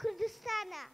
Kurdistan-a.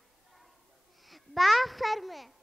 Ba ferme.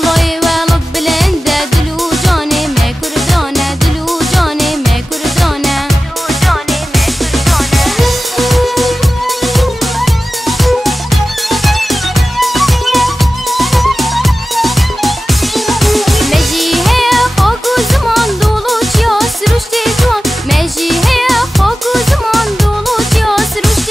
Solo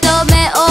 と目を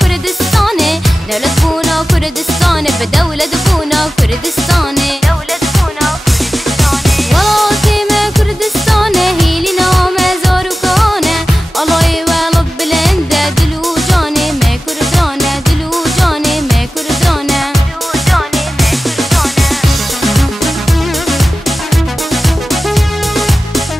كردستاني دولة بونا كردستاني بدولة دبونا كردستاني